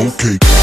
Okay.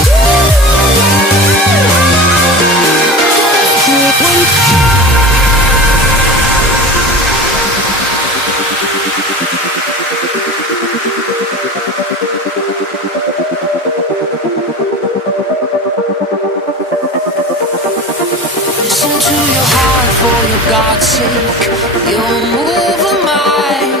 Listen to your heart for your God's sake. You'll move a mile.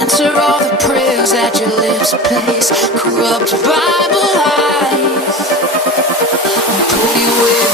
Answer all the prayers that your lips place. Corrupt Bible lies. Pull you in,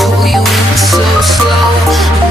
pull you in so slow.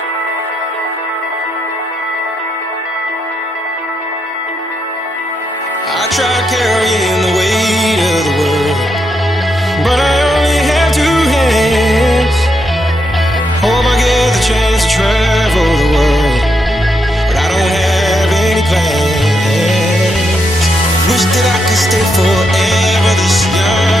That I could stay forever this young,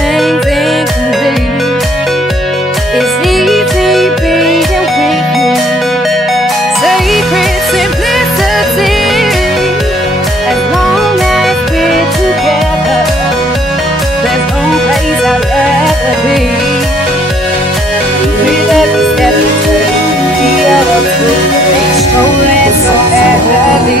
It's rolling so heavily.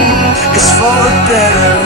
It's for the better.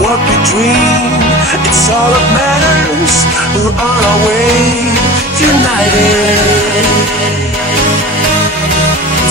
What we dream, it's all that matters. We're on our way, united.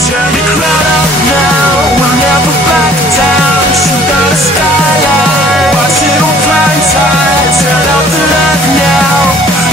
Turn the crowd up now. We'll never back down. Shoot down the skyline. Watch it on prime time. Turn off the light now.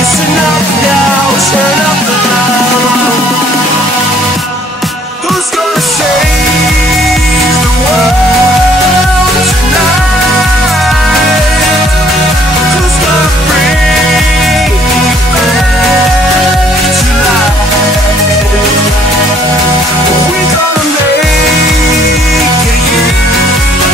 Listen up now. Turn up.